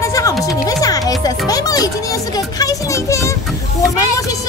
大家好，我们是李分享 SS Family，今天是个开心的一天，我们要去吃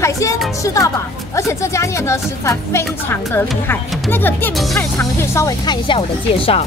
海鲜，吃到饱。而且这家店呢，食材非常的厉害。那个店名太长，可以稍微看一下我的介绍。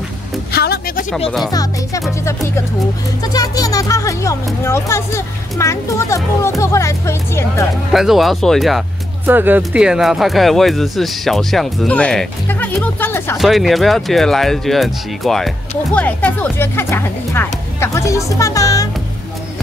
好了，没关系，不用介绍，等一下回去再 P 一个图。这家店呢，它很有名哦，算是蛮多的部落客会来推荐的。但是我要说一下，这个店呢，它开的位置是小巷子内，刚刚一路钻了小巷，所以你不要觉得来觉得很奇怪。不会，但是我觉得看起来很厉害，赶快进去吃饭吧。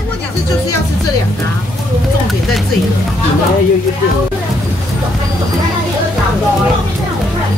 问题是就是要吃这两个啊，重点在这个。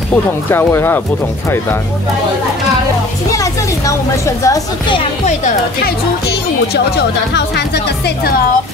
不同价位它有不同菜单。今天来这里呢，我们选择是最昂贵的泰铢一五九九的套餐这个 set 哦。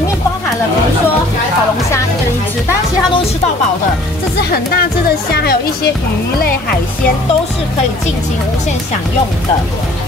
里面包含了，比如说小龙虾一人一只，但是其他都是吃到饱的。这是很大只的虾，还有一些鱼类海鲜，都是可以尽情无限享用的。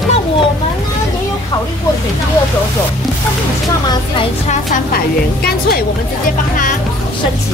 那我们呢也有考虑过选一二九九，但是你知道吗？才差三百元，干脆我们直接帮他升级，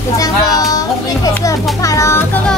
就这样子哦。今天可以吃很澎湃喽，哥哥。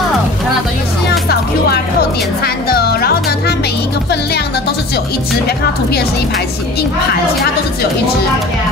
也是要扫 QR code 点餐的，然后呢，它每一个分量呢都是只有一只，不要看到图片是一排起硬盘，其他都是只有一只，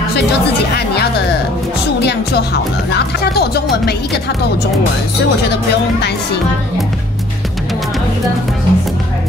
所以你就自己按你要的数量就好了。然后它家都有中文，每一个它都有中文，所以我觉得不用担心。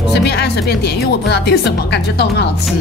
随便按随便点，因为我不知道点什么，感觉都很好吃。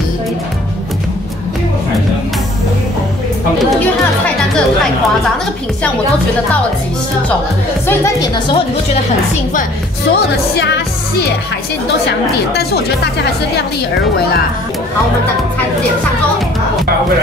因为它的菜单真的太夸张，那个品相我都觉得到了几十种了，所以你在点的时候你会觉得很兴奋，所有的虾蟹海鲜你都想点，但是我觉得大家还是量力而为啦。好，我们等餐点上桌。烤河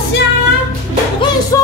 虾，我跟你说，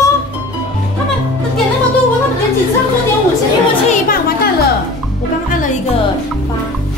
他们点那么多，我他们点几次？多点五次，因为切一半，完蛋了。我刚刚按了一个八。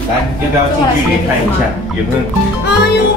来，要不要近距离看一下？有没有？哎呦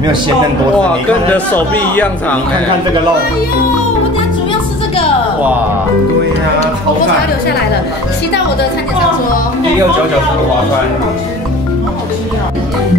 没有鲜嫩多？哇，跟你的手臂一样长。你看看这个肉。哎呦，我等下主要吃这个。哇，对呀，我口水要留下来了，期待我的餐点上桌。一六九九不划算。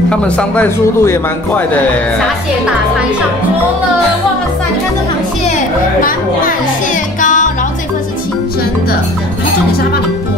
他们上菜速度也蛮快的耶。虾蟹打餐上桌了，哇塞！你看这螃蟹，满满蟹膏，然后这份是清蒸的，然后重点是他帮你剥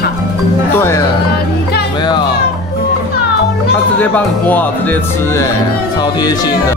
好。对了，直接帮你剥好，直接吃，哎，超贴心的。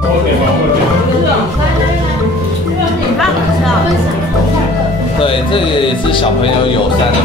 对，这个也是小朋友友善的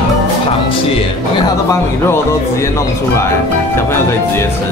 螃蟹，因为他都帮你肉都直接弄出来，小朋友可以直接吃。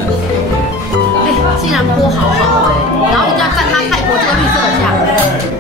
哎，竟然剥好好哎，然后一定要蘸它泰国这个绿色的酱，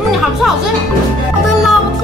嗯，好吃好吃。我的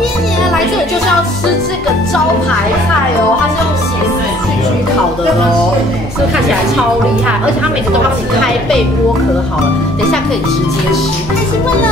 老天爷，来这里就是要吃这个招牌菜哦，它是用咸丝去焗烤的哦，是不是看起来超厉害？而且它每个都帮你开背剥壳好了，等一下可以直接吃，太兴奋了！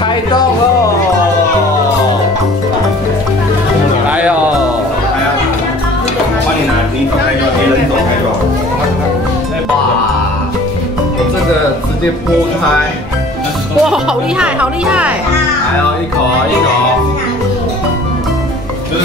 开动哦！来哦！来啊！帮你拿，你走开就好，别人走开就好。哇，这个直接剥开，哇，好厉害，好厉害！来哦，一口，一口。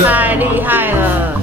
太厉害了，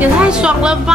也太爽了吧！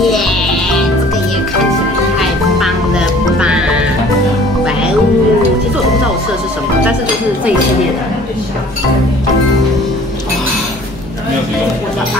耶，这个也看起来太棒了吧！哇哦，其实我都不知道我吃的是什么，但是就是这一系列的。我的爱，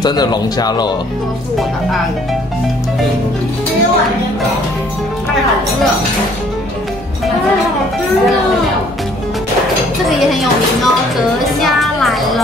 真的龙虾肉，都是我的爱。太好吃了，太好吃了。这个也很有名哦，河虾来了。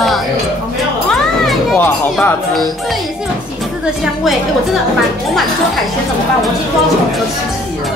哇，哇，好大只。这个也是有起司的香味。哎，我真的蛮我蛮多海鲜怎么办？我已经不知道从何吃起了。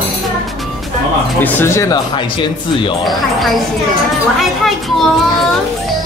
你实现了海鲜自由了。太开心了，我爱泰国。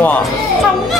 哇，好嫩，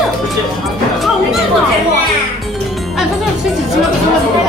好嫩哦！哎，他这个吃几只都不会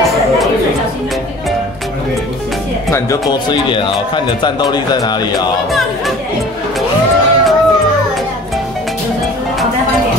那你就多吃一点哦，看你的战斗力在哪里哦。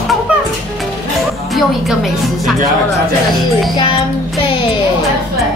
好棒！又一个美食上桌了，这个是干贝。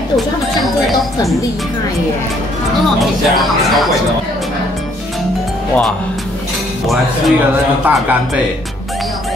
对，我觉得他们酱真的都很厉害耶，都那种甜甜的好吃。哇，我来吃一个那个大干贝，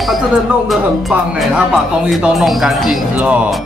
它真的弄得很棒哎，它把东西都弄干净之后，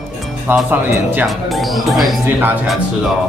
然后上一点酱，就可以直接拿起来吃了哦。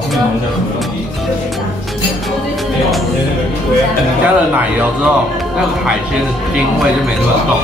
加了奶油之后，那个海鲜的腥味就没那么重，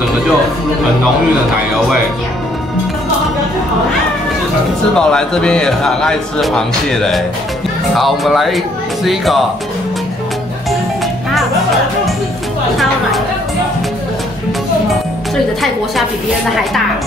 整个就很浓郁的奶油味。吃饱来这边也很爱吃螃蟹嘞。好，我们来吃一口。虾比别人的还大，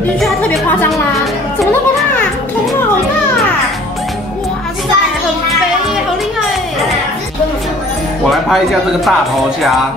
你觉得它特别夸张啦？怎么那么大？头好大！哇，这个很肥耶，好厉害！我来拍一下这个大头虾。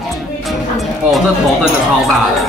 哦，这头真的超大的，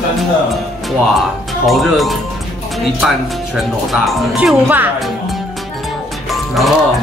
真的。哇，头就一半拳头大。巨无霸。然后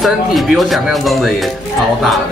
身体比我想象中的也超大的。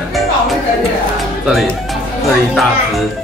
这里，这里大只。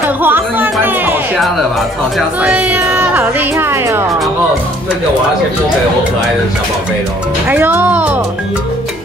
很划算一般炒虾的吧，炒虾对呀，好厉害哦。然后这个我要先付给我可爱的小宝贝喽。哎呦，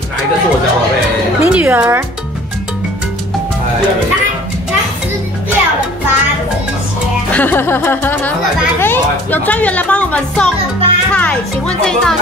哪一个是我小宝贝？你女儿。他他吃掉了八只虾。哎，有专员来帮我们送菜，请问这一道是？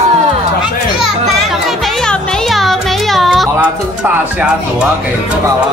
小贝没有没有没有。好啦，这是大虾子，我要给吃饱了。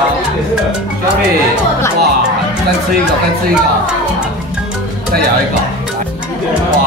小贝，哇，再吃一口，再吃一口，再咬一口。哇，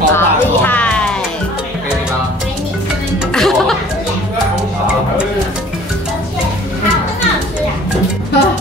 好厉害！给你吗？给你吃。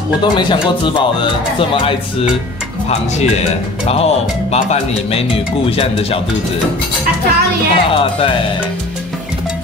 我都没想过吃饱的这么爱吃螃蟹，然后麻烦你美女顾一下你的小肚子。啊，对。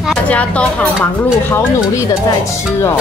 大家都好忙碌，好努力的在吃哦，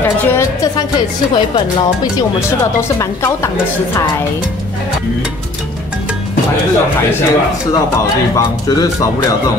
感觉这餐可以吃回本喽。毕竟我们吃的都是蛮高档的食材。鱼，还是有海鲜吃到饱的地方，绝对少不了这种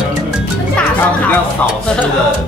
它比较少吃的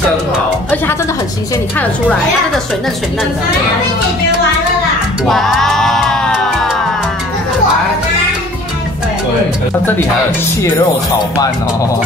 生蚝，而且它真的很新鲜，你看得出来，它真的水嫩水嫩的。被解决完了啦。哇！对，它这里还有蟹肉炒饭哦，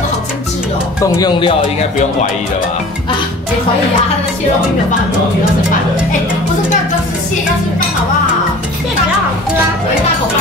动用料应该不用怀疑了吧？啊，也可以啊，它的蟹肉并没有放很多，主要是饭。哎，不是干，要吃蟹，要吃饭，好不好？蟹比较好吃啊，来一大口饭。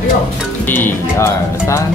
哎呦，一二三，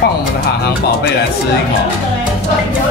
放我们的航航宝贝来吃一口。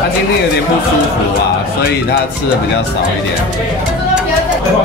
他今天有点不舒服啊，所以他吃的比较少一点。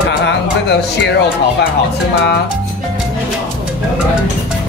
航航，这个蟹肉炒饭好吃吗？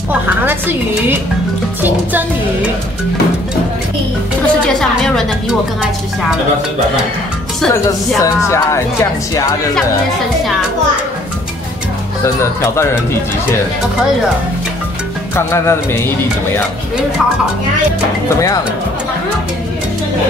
哇，航航在吃鱼，清蒸鱼。这个世界上没有人能比我更爱吃虾了。要不要吃白饭？这个是生虾哎，酱虾对不酱腌？生虾，真的挑战人体极限，我可以的，看看它的免疫力怎么样？鱼超好。怎么样？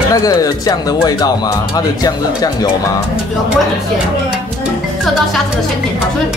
那个有酱的味道吗？它的酱是酱油吗？有不会很咸，这道虾子的鲜甜好吃。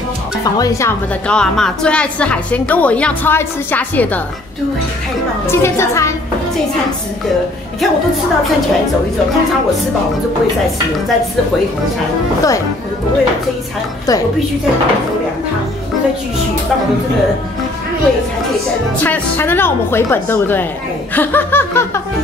访问一下我们的高阿妈，最爱吃海鲜，跟我一样超爱吃虾蟹的。对，太棒了。今天这餐这一餐值得。你看，我都吃到站起来走一走。通常我吃饱我就不会再吃，我再吃回头餐。对，我为了这一餐，对我必须再走两趟，我再继续，让我的这个胃才可以再才才能让我们回本，对不对？一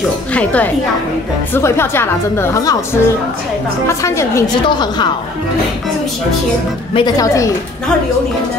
九九，嘿，一定对，要回本。值回票价啦，真的很好吃，它餐点品质都很好，对，又新鲜，没得挑剔。然后榴莲呢，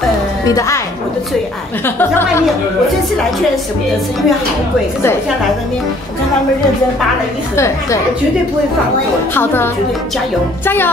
呃，你的爱，我的最爱。我在外面，我这次来确实舍不得吃，因为好贵。可是对我现在来那边，我看他们认真扒了一盒，对对我绝对不会放过。好的绝对加油。加油！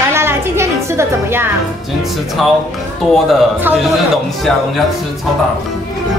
来来来，今天你吃的怎么样？今天吃超多的，超多的龙虾，龙虾吃超大，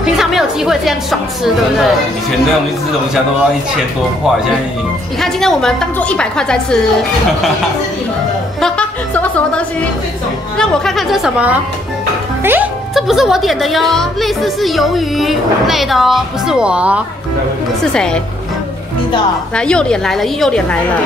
平常没有机会这样爽吃，对不对？。以前那种一只龙虾都要一千多块，现在你看今天我们当做一百块在吃，什么什么东西？让我看看这什么？哎，这不是我点的哟，类似是鱿鱼类的哦，不是我哦，是谁？你的来，右脸来了，右脸来了。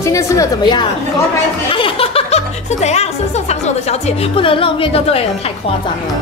今天吃的怎么样？哎呀，是怎样？深受场所的小姐不能露面就对了，太夸张了。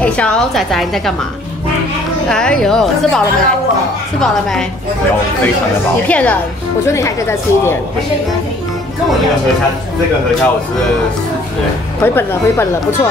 哎，小仔仔你在干嘛？哎呦，吃饱了没？吃饱了没？有非常的饱你。骗人！我觉得你还可以再吃一点，这个河虾，这个河虾我吃了四只哎。回本了，回本了，不错。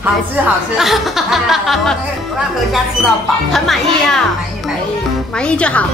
好吃好吃，我让何家吃到饱，很满意啊，满意满意。满意就好。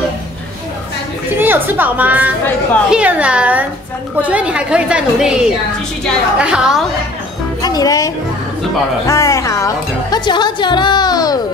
今天有吃饱吗？骗人！我觉得你还可以再努力，继续加油。好，那你嘞？吃饱了。哎，酒喝酒喽！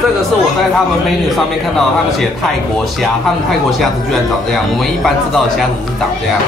这个是我在他们 menu 上面看到，他们写泰国虾，他们泰国虾子居然长这样。我们一般知道的虾子是长这样，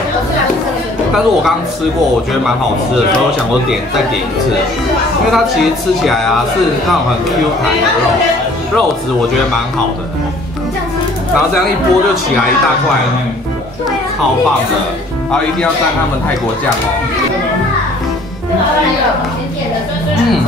但是我刚吃过，我觉得蛮好吃的，所以我想我点再点一次，因为它其实吃起来啊是那种很 Q 弹的肉，肉质我觉得蛮好的，然后这样一剥就起来一大块，超棒的，然后一定要蘸他们泰国酱哦。嗯，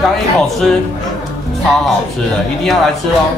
刚一口吃。超好吃的，一定要来吃哦。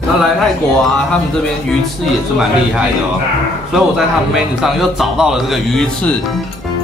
那来泰国啊，他们这边鱼翅也是蛮厉害的哦。所以我在他们 menu 上又找到了这个鱼翅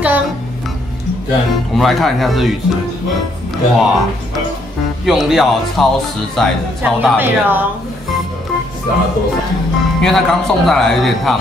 羹。对，我们来看一下这鱼翅，哇，用料超实在的，超大片。因为它刚送上来有点烫，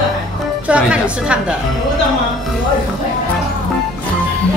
就要看你吃烫的。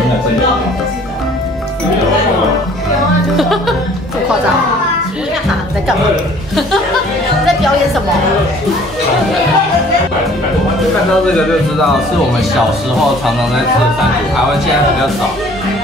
这么夸张？我看哈你在干嘛？你在表演什么？看到这个就知道是我们小时候常常在吃的山竹，台湾现在比较少。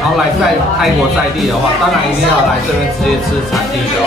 然后来在泰国在地的话，当然一定要来这边直接吃产地的。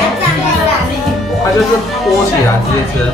它就是剥起来直接吃，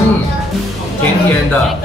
嗯，甜甜的。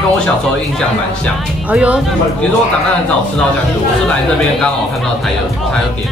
跟我小时候印象蛮像。哎呦，其实我长大很早吃到这样子，我是来这边刚好看到才有才有点。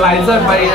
来这边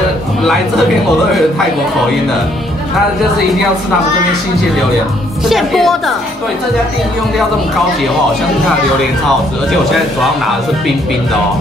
来这边我都有泰国口音的，他就是一定要吃他们这边新鲜榴莲，现剥的。对，这家店用料这么高级的话，我相信它的榴莲超好吃，而且我现在手上拿的是冰冰的哦，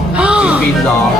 冰冰的哦。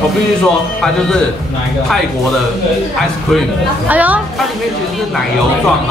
我必须说，它就是泰国的 ice cream。哎呦，它里面其实是奶油状的，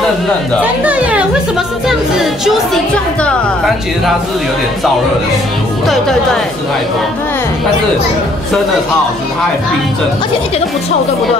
嫩嫩的。真的耶？为什么是这样子 juicy 状的？但其实它是有点燥热的食物。对对对。吃太多。对。但是真的超好吃，它还冰镇，而且一点都不臭，对不对？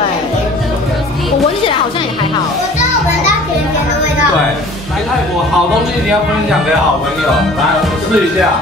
我闻起来好像也还好。我知道闻到甜甜的味道。对，来泰国好东西一定要分享给好朋友，来试一下。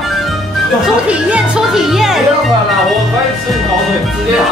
初体验，初体验。不用管了，我可以吃口水，直接喊。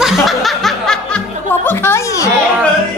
我不可以，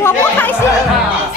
我不开心。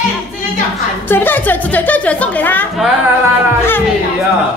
哎，直接这样喊。嘴对嘴，嘴对嘴，送给他。来来来来，一呀，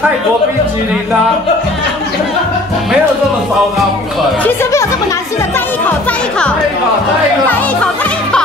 泰国冰淇淋呢？没有这么糟糕，不可能。其实没有这么难吃的，再一口，再一口，再一口，再一口，再一口，再一口，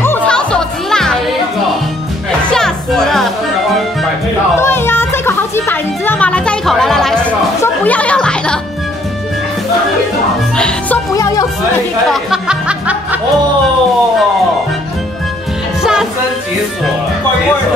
物超所值啦！吓死了。百，你知道吗？来再一口，来来来说不要又来了，说不要又吃了一口，哦，下身解锁了，怪怪的，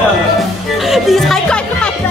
你才怪怪的，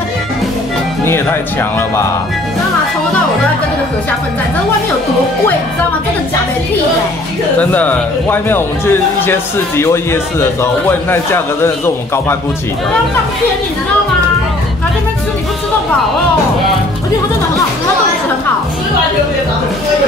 你也太强了吧？你知道吗？从头到尾都在跟这个河虾奋战，你知道外面有多贵？你知道吗？真的假的屁嘞！真的，外面我们去一些市集或夜市的时候，问那价格真的是我们高攀不起的。不要放天，你知道吗？这边吃你不吃得饱哦，而且它真的很好吃，它肉质很好，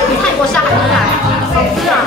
比泰国虾还厉害，好吃啊！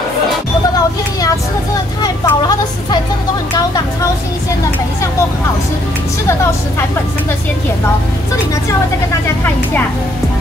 我的老天爷啊，吃的真的太饱了，它的食材真的都很高档，超新鲜的，每一项都很好吃，吃得到食材本身的鲜甜哦。这里呢，价位再跟大家看一下，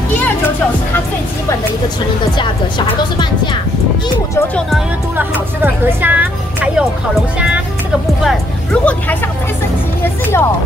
一二九九是它最基本的一个成人的价格，小孩都是半价，一五九九呢，因为多了好吃的河虾，还有烤龙虾这个部分，如果你还想再升级，也是有。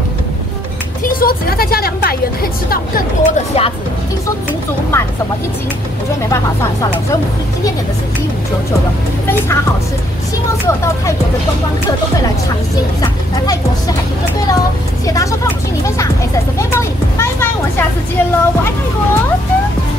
听说只要再加两百元，可以吃到更多的虾子。听说足足满什么一斤，我觉得没办法，算了算了。所以我们今天点的是一五九九的，非常好吃。希望所有到泰国的观光客都可以来尝鲜一下，来泰国吃海鲜就对了哦。谢谢大家收看，我是你分享 S S Family，拜拜，我们下次见喽，我爱泰国。